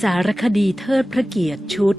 สารคดีเทิดพระเกียรติชุด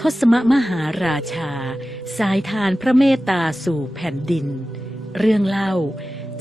ทศมมหาราชา สายทานพระเมตตาสู่แผ่นดิน เรื่องเล่า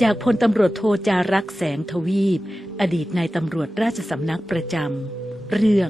จากพลตำรวจโทจารักแสงทวีป อดีตนายตำรวจราชสำนักประจำ เรื่อง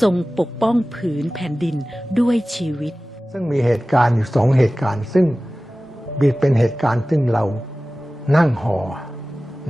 ทรงปกป้องผืนแผ่นดินด้วยชีวิต ซึ่งมีเหตุการณ์อยู่สองเหตุการณ์ ซึ่งบีเป็นเหตุการณ์ซึ่งเรานั่งหอ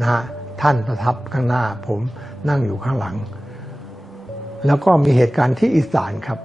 นะฮะท่านประทับข้างหน้าผมนั่งอยู่ข้างหลัง แล้วก็มีเหตุการณ์ที่อีสานครับ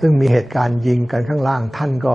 ซึ่งมีเหตุการณ์ยิงกันข้างล่าง ท่านก็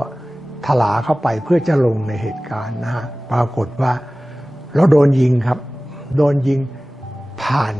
ถลาเข้าไปเพื่อจะลงในเหตุการณ์นะฮะปรากฏว่าเราโดนยิงครับ โดนยิงผ่าน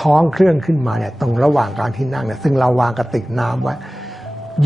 ท้องเครื่องขึ้นมาเนี่ยตรงระหว่างการที่นั่งเนี่ยซึ่งเราวางกระติกน้ำไว้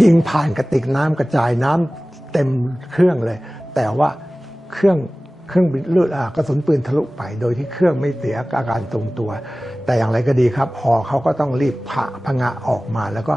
ยิงผ่านกระติกน้ำกระจายน้ำเต็มเครื่องเลย แต่ว่าเครื่อง เครื่องบินลือดอ่ากระสุนปืนทะลุไป โดยที่เครื่องไม่เสียอาการตรงตัว แต่อย่างไรก็ดีครับหอเขาก็ต้องรีบผะพงะออกมา แล้วก็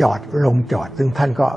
จอดลงจอด ซึ่งท่านก็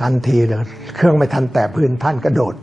ทันทีเลยเครื่องไม่ทันแต่พื้นท่านกระโดด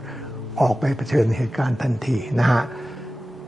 ออกไปเผชิญเหตุการณ์ทันทีนะฮะ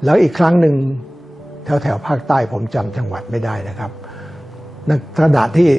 แล้วอีกครั้งหนึ่งแถวแถวภาคใต้ผมจำจังหวัดไม่ได้นะครับในขณะที่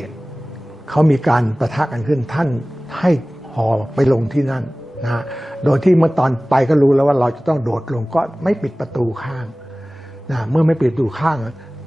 เขามีการประทะกันขึ้นท่านให้หอไปลงที่นั่น นะฮะโดยที่เมื่อตอนไปก็รู้แล้วว่าเราจะต้องโดดลงก็ไม่ปิดประตูข้างนะเมื่อไม่ปิดประตูข้าง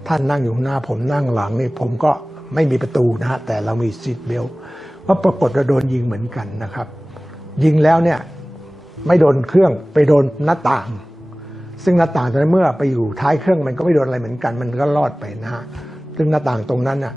ท่านนั่งอยู่หน้าผมนั่งหลังนี่ผมก็ไม่มีประตูนะฮะแต่เรามีซีทเบลต์เพราปรากฏว่าโดนยิงเหมือนกันนะครับ ยิงแล้วเนี่ยไม่โดนเครื่องไปโดนหน้าต่าง ซึ่งหน้าต่างตอนนั้นเมื่อไปอยู่ท้ายเครื่องมันก็ไม่โดนอะไรเหมือนกัน มันก็รอดไปนะฮะซึ่งหน้าต่างตรงนั้นน่ะ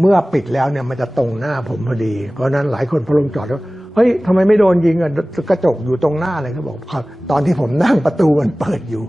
เมื่อปิดแล้วเนี่ยมันจะตรงหน้าผมพอดี เพราะฉะนั้นหลายคนพอลงจอดแล้ว เฮ้ยทำไมไม่โดนยิงอะกระจกอยู่ตรงหน้าเลยเขาบอกครับตอนที่ผมนั่งประตูมันเปิดอยู่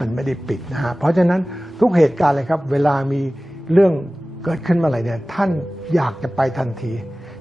มันไม่ได้ปิดนะฮะเพราะฉะนั้นทุกเหตุการณ์เลยครับ เวลามีเรื่องเกิดขึ้นมาอะไรเนี่ยท่านอยากจะไปทันที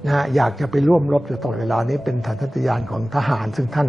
นะฮะอยากจะไปร่วมรบอยู่ตลอดเวลานี้เป็นสัญชาตญาณของทหาร ซึ่งท่าน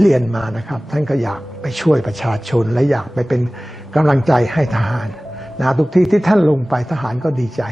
เรียนมานะครับ ท่านก็อยากไปช่วยประชาชน และอยากไปเป็นกำลังใจให้ทหารนะทุกที่ที่ท่านลงไปทหารก็ดีใจ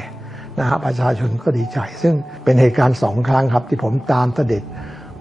นะฮะประชาชนก็ดีใจ ซึ่งเป็นเหตุการณ์สองครั้งครับ ที่ผมตามเสด็จ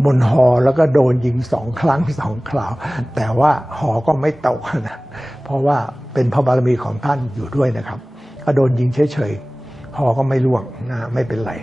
บนหอแล้วก็โดนยิงสองครั้งสองคราว แต่ว่าหอก็ไม่ตกนะเพราะว่าเป็นพระบารมีของท่านอยู่ด้วยนะครับก็โดนยิงเฉยๆหอก็ไม่ล่วงนะไม่เป็นไร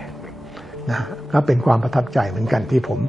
นะก็เป็นความประทับใจเหมือนกันที่ผม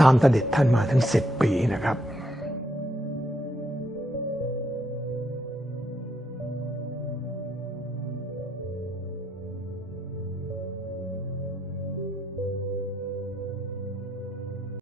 ตามเสด็จท่านมาทั้งสิบปีนะครับ